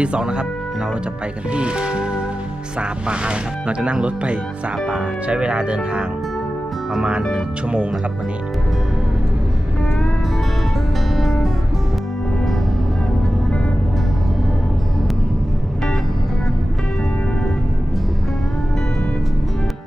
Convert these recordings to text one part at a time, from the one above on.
ที่สองนะครับ เราจะไปกันที่ซาปานะครับ เราจะนั่งรถไปซาปา ใช้เวลาเดินทางประมาณหนึ่งชั่วโมงนะครับวันนี้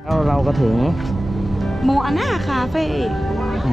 แล้วเราก็ถึงโมอาน่าคาเฟ่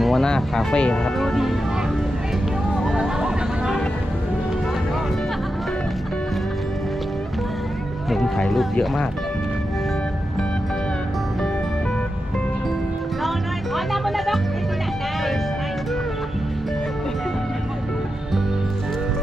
มัวหน้าคาเฟ่นะครับ ถ่ายรูปเยอะมาก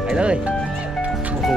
ไปเลยโอ้โห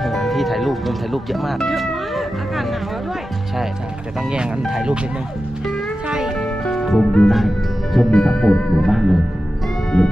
โอ้โหที่ถ่ายรูปมุมถ่ายรูปเยอะมาก เยอะมาก อากาศหนาวแล้วด้วย ใช่ใช่จะต้องแย่งกันถ่ายรูปนิดนึง ใช่ ชมวิวได้ ชมวิวทั้งหมดหมู่บ้านเลย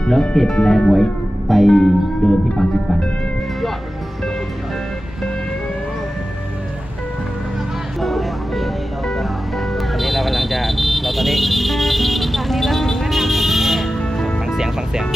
แล้วเก็บแรงไว้ ไปเดินที่ปางสิบปันตอนนี้เรากำลังจะเราตอนนี้ตอนนี้เราถึงแม่น้ำของแม่ฟังเสียงฟังเสียง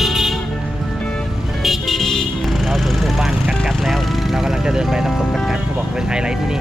เราถึงหมู่บ้านกัดกัดแล้ว เรากำลังจะเดินไปน้ำตกกัดกัดเขาบอกเป็นไฮไลท์ที่นี่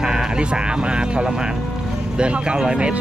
พาอลิสามาทรมาน เดิน 900 เมตร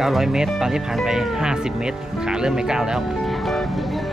900 เมตร ตอนนี้ผ่านไป 50 เมตร ขาเริ่มไม่ก้าวแล้ว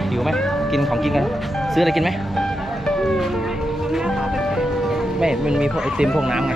หิวไหมกินของกินกัน ซื้ออะไรกินไหมไม่ มันมีพวกไอติมพวกน้ำไง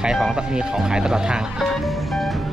ขายของมีของขายตลอดทาง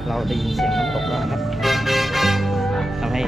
เราได้ยินเสียงน้ำตกแล้วครับทำให้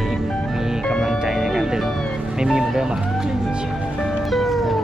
มีกำลังใจในการเดินไม่มีเหมือนเดิมอะ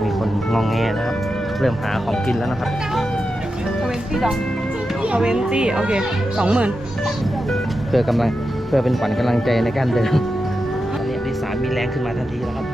มีคนงองแงนะครับ เริ่มหาของกินแล้วนะครับทเวนตี้ดองทเวนตี้โอเคสองหมื่น เพื่อกำลังเพื่อเป็นขวัญกำลังใจในการเดินตอนนี้ดิสามีแรงขึ้นมาทันทีแล้วครับ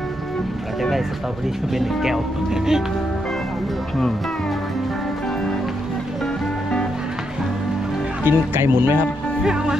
เราจะได้สตรอเบอรี่เป็นหนึ่งแก้วอืมกินไก่หมุนไหมครับเอามา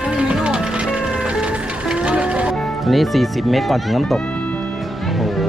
เอาไม่รู้อันนี้ 40 เมตรก่อนถึงน้ำตก โอ้โห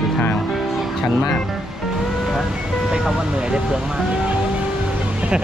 ดูทางชันมากนะใช้คำว่าเหนื่อยได้เปลืองมาก น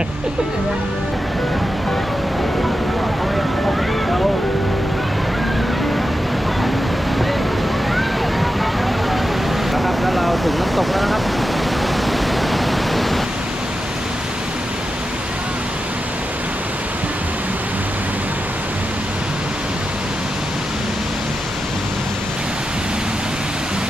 ะครับแล้วเราถึงน้ำตกแล้วนะครับ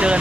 เดิน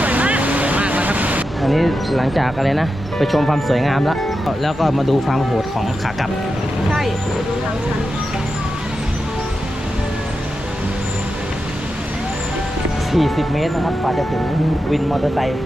สวยมากสวยมากนะครับ อันนี้หลังจากอะไรนะ ไปชมความสวยงามแล้ว แล้วก็มาดูความโหดของขากลับ ใช่ดูทางชัน40 เมตรนะครับกว่าจะถึงวินมอเตอร์ไซค์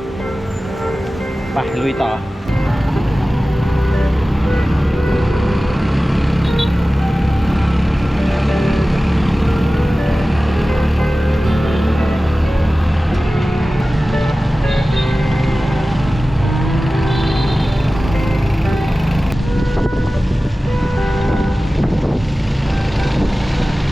ไปลุยต่อ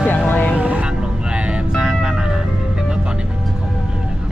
เสียงแรงสร้างโรงแรมสร้างร้านอาหารแต่เมื่อก่อนเนี่ยเป็นภูเขาหมดเลยนะครับ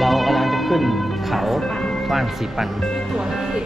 เรากำลังจะขึ้นเขาบ้านสีปันตัวที่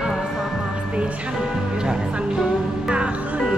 เอ่อซาฟาสเตชันใช่ ซันดูค่าขึ้น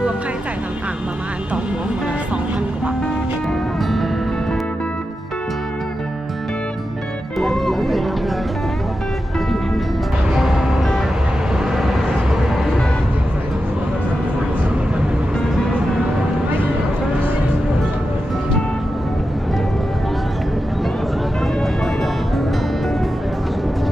รวมค่าใช้จ่าย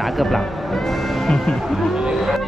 จัดอลิสาเกือบหลับ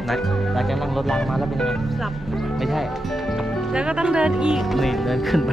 นัดหลังจากนั่งรถรางมาแล้วเป็นยังไง หลับ ไม่ใช่ แล้วก็ต้องเดินอีก นี่เดินขึ้นไป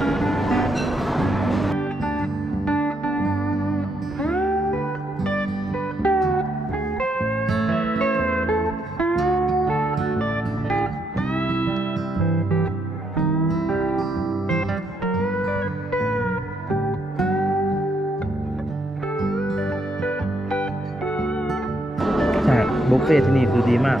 เฟ่ที่นี่คือดีมาก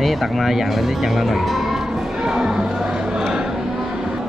นี่ตักมาอย่างละนิดอย่างละหน่อย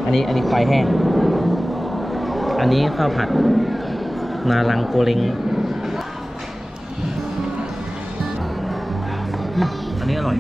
อันนี้อันนี้ควายแห้ง อันนี้ข้าวผัด นาลังโกเลงอันนี้อร่อย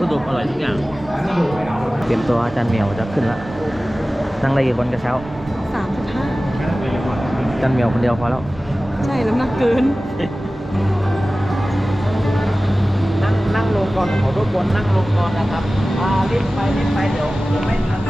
สรุปอร่อยทุกอย่าง เตรียมตัวอาจารย์เหมียวจะขึ้นละ นั่งได้กี่คนกระเช้าสามสิบห้าอาจารย์เหมียวคนเดียวพอแล้ว ใช่น้ำหนักเกิน นั่งนั่งลงก่อนขอรบกวนนั่งลงก่อนนะครับอ่ารีบไปรีบไปเดี๋ยวเดี๋ยวไม่ทัน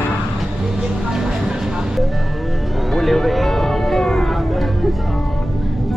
โอ้เร็วไปเอง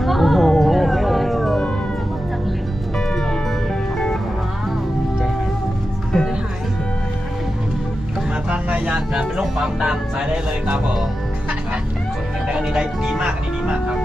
โอ้โห ท่านนายากนะเป็นโรคความดันใส่ได้เลยครับผมครับแต่อันนี้ได้ดีมากอันนี้ดีมากครับ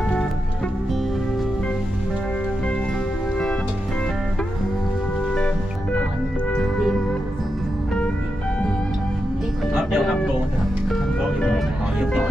รับเดียวอัพโหลดครับโหลดที่ขอเรียบร้อย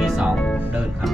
ที่สองเดินครับ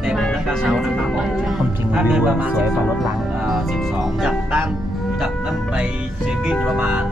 เต็มนะกระเช้านะครับผมถ้าเดินประมาณสวยกว่ารถล้างเอ่อ12จากด้านจากด้านไปเซบินประมาณ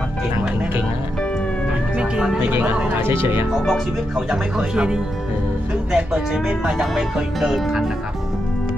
มาณเก่งนั่งไว้แน่เก่งๆนะไม่เก่งไม่เก่งนะอ่าเฉยๆอะเขาบอกชีวิตเขายังไม่เคโอยเคครับดีเออตั้งแต่เปิดเซเว่นมายังไม่เคยเดิน คันนะครับ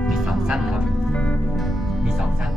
มีสองสั้นครับ มีสองสั้น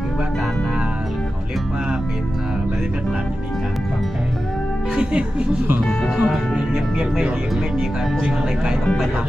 คือว่าการนาเขาเรียกว่าเป็นเอ่อไม่ได้เป็นร้านจะมีการฟังใจเงียบเงียบๆไม่ดีไม่มีใครพูดอะไรไกลต้องไปตา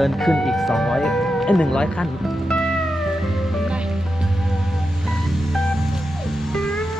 เดินขึ้นอีก 200เอ้ย100 ขั้น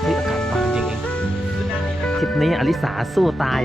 นี่อากาศบางจริงเองทริปนี้อลิสาสู้ตาย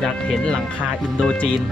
อยากเห็นหลังคาอินโดจีน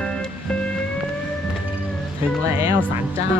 ถึงแล้วสารเจ้า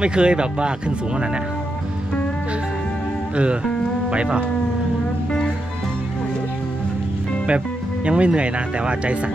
ไม่เคยแบบว่าขึ้นสูงขนาดเนี้ยเออไหวเปล่าแบบยังไม่เหนื่อยนะ แต่ว่าใจสั่น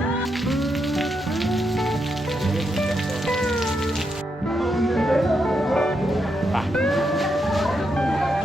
ไป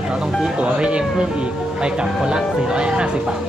เราต้องซื้อตั๋วไปเองเพิ่มอีก ไปกลับคนละ 450 บาท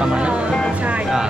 ประมาณนั้นใช่อ่า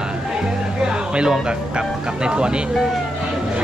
ไม่รวมกับกับกับในทัวร์นี้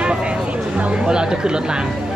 ห้าแสนสี่หมื่นเพราะเราจะขึ้นรถรางอ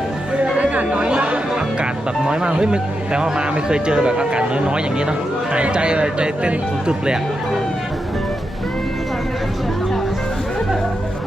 ากาศน้อยมากอากาศแบบน้อยมากเฮ้ยไม่แต่ว่ามาไม่เคยเจอแบบอากาศน้อยๆอย่างนี้เนาะหายใจเลยใจเต้นตุบๆเลยอะ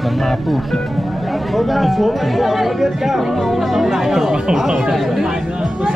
มันมาตู้คิด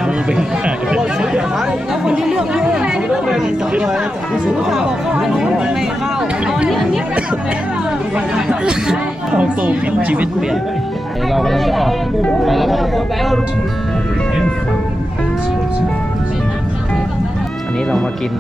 มึงเป็นใครเข้าตู้ผิดชีวิตเปลี่ยน เรากำลังจะออกไปแล้วครับอันนี้เรามากิน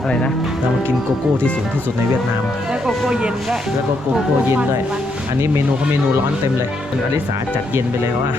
อะไรนะ เรามากินโกโก้ที่สูงที่สุดในเวียดนาม แล้วโกโก้เย็นด้วย แล้วก็โกโก้เย็นด้วย อันนี้เมนูเขาเมนูร้อนเต็มเลยเป็นอลิสาจัดเย็นไปเลยเพราะว่า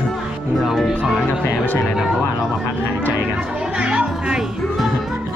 นี่เราเข้าร้านกาแฟไม่ใช่อะไรนะเพราะว่าเรามาพักหายใจกัน ใช่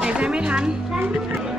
หายใจไม่ทัน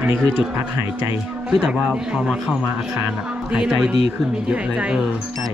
อันนี้คือจุดพักหายใจเฮ้ยแต่ว่าพอมาเข้ามาอาคารอะดีหายใจหน่อยดีขึ้นเยอะเลยหายใจเออ ใช่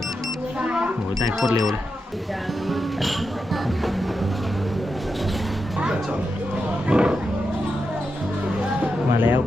โหได้โคตรเร็วเลยมาแล้ว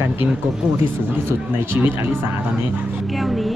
การกินโกโก้ที่สูงที่สุดในชีวิตอลิสาตอนนี้ แก้วนี้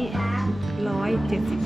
ร้อยเจ็ดสิบ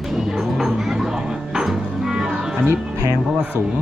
170อันนี้แพงเพราะว่าสูง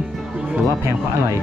หรือว่าแพงเพราะอร่อย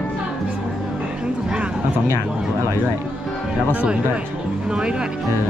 ทั้งสองอย่างทั้งสองอย่างโอ้โหอร่อยด้วย แล้วก็สูงด้วย น้อยด้วย เออ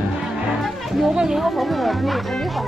รู้ก็รู้ว่าผมเหนื่อยพี่อันนี้ของ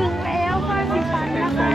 ถึงแล้วค่ะสิปันนะคะ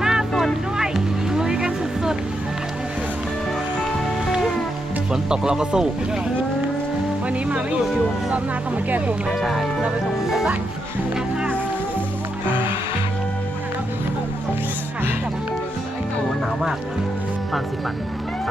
หน้าฝนด้วยลุยกันสุดฝนตกเราก็สู้ ๆ วันนี้มาไม่อยู่อยู่รอบหน้าต้องมาแก้ตัวไหมใช่เราไปตรงนู้นไปข้างหน้าหันกลับมาโอ้โหหนาวมากปันสิปัน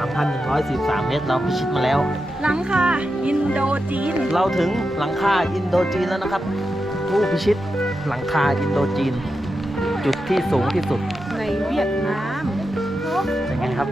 3,143 เมตร เราพิชิตมาแล้ว หลังคาอินโดจีน เราถึงหลังคาอินโดจีนแล้วนะครับ ผู้พิชิต หลังคาอินโดจีน จุดที่สูงที่สุด ในเวียดนามเป็นไงครับ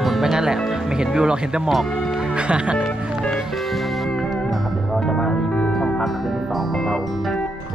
หมุนไปงั้นแหละ ไม่เห็นวิวเราเห็นแต่หมอกนะครับเดี๋ยวเราจะมารีวิวห้องพักคืนที่สองของเรา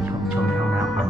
ชมชมในห้องน้ำกัน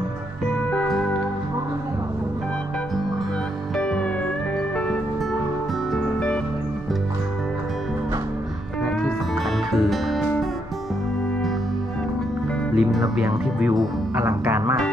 เบียงที่วิวอลังการมาก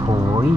โหย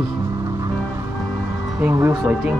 เองวิวสวยจริง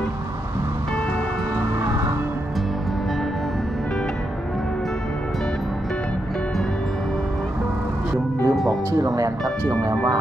ลืมลืมบอกชื่อโรงแรมครับชื่อโรงแรมว่า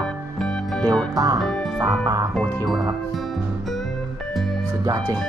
เดลต้าซาตาโฮเทลนะครับ สุดยอดจริง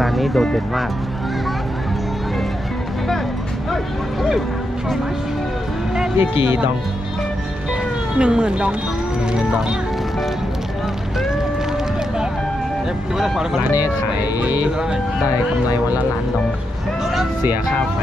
ร้านนี้โดดเด่นมากเรียกกี่ดองหนึ่งหมื่นดองหนึ่งหมื่นดองร้านนี้ขายได้กำไรวันละล้านดอง เสียค่าไฟ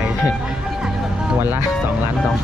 วันละสองล้านดอง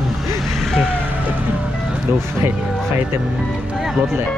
ดูไฟไฟเต็มรถเลย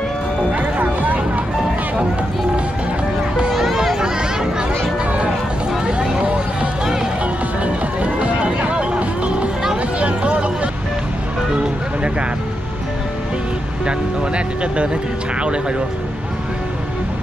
ยากาศดีจันวันแรกจะเดินให้ถึงเช้าเลยคอยดู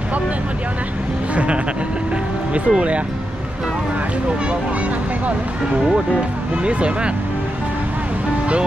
ก็เดินคนเดียวนะ ไม่สู้เลยอะนำไปก่อนเลยโอ้โหดูมุมนี้สวยมาก ดู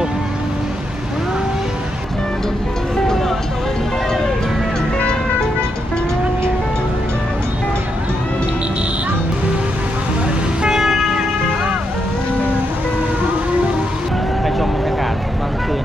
คืน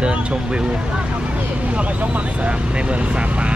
เดินชมวิวสามในเมืองซาปา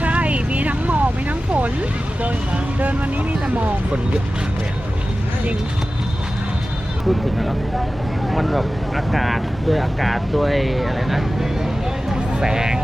ใช่ มีทั้งหมอกมีทั้งฝน เดินวันนี้มีแต่หมอกคนเยอะมากเลยอะจริง พูดถึงนะครับมันแบบอากาศด้วยอากาศด้วยอะไรนะ แสง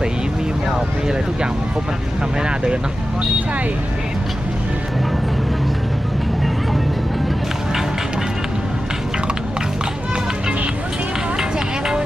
สีมีหมอกมีอะไรทุกอย่างครบมันทำให้หน้าเดินเนาะใช่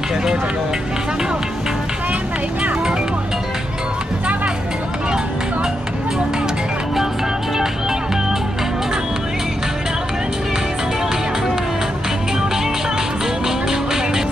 เจโดเจโด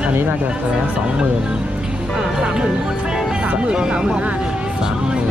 อันนี้น่าจะอะไรนะสองหมื่น อ่าสามหมื่น สามหมื่นสามหมื่นห้าเนี่ยสามหมื่น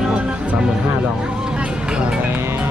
สามหมื่นห้าลอง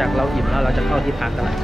จากเราอิ่มแล้วเราจะเข้าที่พักกันแล้ว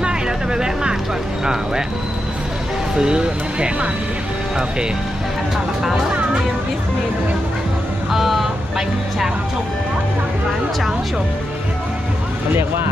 ไม่เราจะไปแวะหมาดก่อนอ่าแวะ ซื้อน้ำแข็งหมาดนี้โอเคเรียนบิสมิน Ờ, bánh tráng trộn บ้านช้างฉกเขาเรียกว่า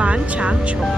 บ้านช้างฉก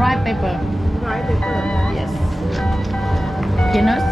rice paper ร้อยเด็ด yes peanuts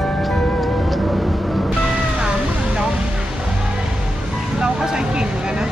เราก็ใช้กิ่งเหมือนกันนะ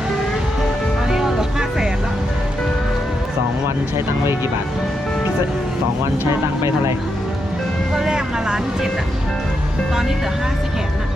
ตอนนี้เราเหลือห้าแสนแล้วสองวันใช้ตังค์ไปกี่บาทสองวันใช้ตังค์ไปเท่าไหร่ก็แลกมาล้านเจ็ดอะ ตอนนี้เหลือห้าสิบแสนอะ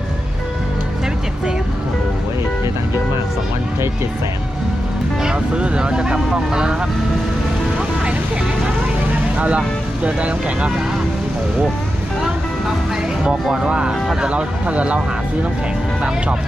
ใช้ไปเจ็ดแสนโอ้โหใช้ตังค์เยอะมากสองวันใช้เจ็ดแสนเราซื้อเดี๋ยวเราจะกลับห้องกันแล้วนะครับเขาขายน้ำแข็งให้ด้วยเอาละเจอได้น้ำแข็งครับโอ้โหลองไปบอกก่อนว่าถ้าเกิดเราถ้าเกิดเราหาซื้อน้ำแข็งตามช็อป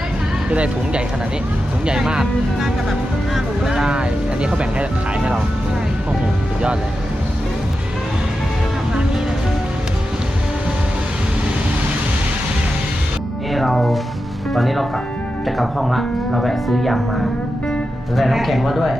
จะได้ถุงใหญ่ขนาดนี้ ถุงใหญ่มาก น่าจะแบบห้าโลได้ ได้ อันนี้เขาแบ่งให้ขายให้เรา ใช่โอ้โห สุดยอดเลย ทำร้านนี้เลย นี่เรา ตอนนี้เรากลับจะกลับห้องละ เราแวะซื้อยำมาแล้วได้น้ำแข็งมาด้วย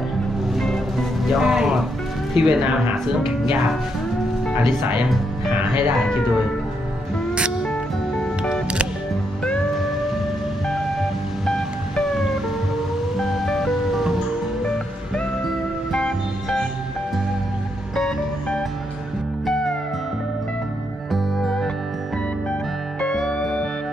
ยอด ที่เวียดนามหาซื้อน้ำแข็งยากอลิสายังหาให้ได้คิดดูส่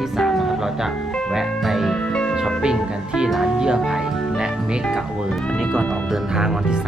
ที่3นะครับเราจะแวะไปช้อปปิ้งกันที่ร้านเยื่อไผ่และเมกะเวิร์อันนี้ก่อนออกเดินทางวันที่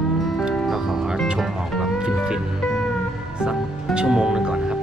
3 เราขอชมหมอกแบบฟินๆสักชั่วโมงหนึ่งก่อนนะครับ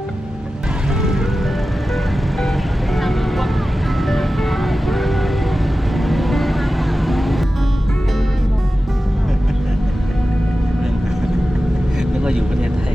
นึกว่าอยู่ประเทศไทย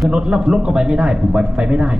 คือรถรถรถก็ไปไม่ได้ ผมไปไปไม่ได้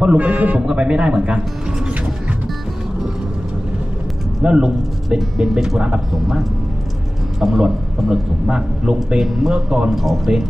เพราะลุงไม่ขึ้นผมก็ไปไม่ได้เหมือนกัน แล้วลุงเป็นเป็นเป็นคนระดับสูงมากตำรวจตำรวจสูงมาก ลุงเป็นเมื่อก่อนขอเป็น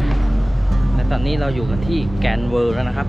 และตอนนี้เราอยู่กันที่แกนเวิร์แล้วนะครับ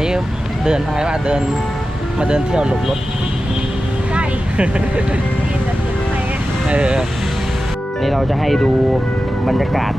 นนี้เดินทายว่าเดินมาเดินเที่ยวหลบรถใกล้ที่จะถึงไหมเออนี่เราจะให้ดูบรรยากาศ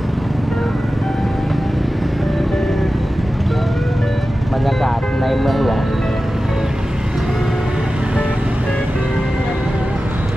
บรรยากาศในเมืองหลวง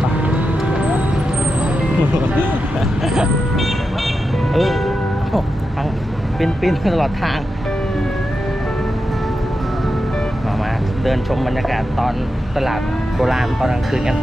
ไปเออโอ้ทางปินปินตลอดทาง เดินชมบรรยากาศตอนตลาดโบราณตอนกลางคืนกัน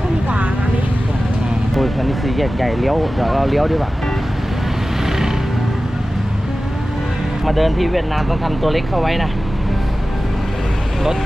ทุ่มกว่านะนี่อืมอุ้ยมันนี่สีแยกใหญ่เลี้ยวเดี๋ยวเราเลี้ยวดีกว่ามาเดินที่เวียดนามต้องทำตัวเล็กเข้าไว้นะรถ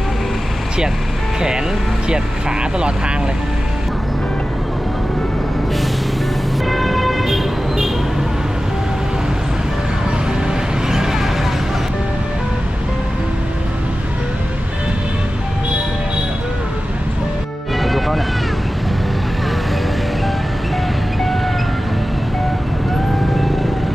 เฉียดแขนเฉียดขาตลอดทางเลย